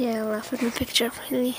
Yeah, I laugh at the picture finally.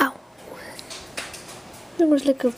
Ow! There was like a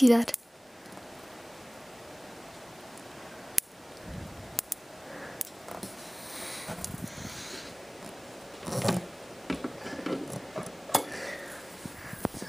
See that?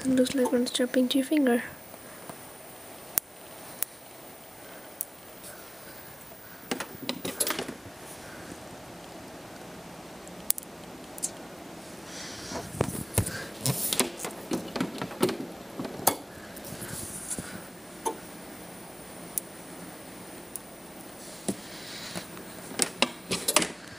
It looks like one's jumping to your finger.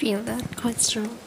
Feel that quite strong.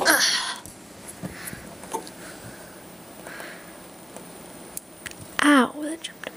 Ah. Ow, that jumped in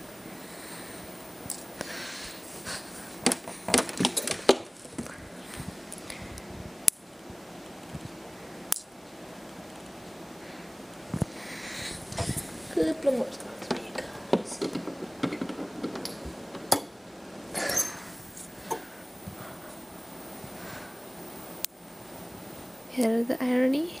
Hear the irony?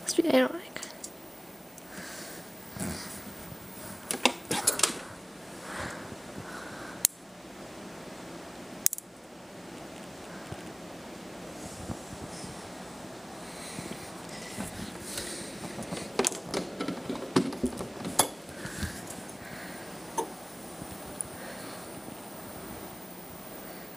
Must be ironic.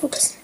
Come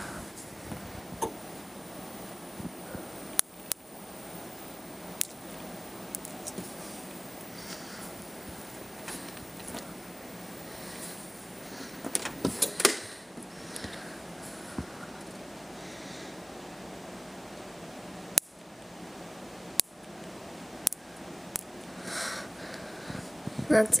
That's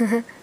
it.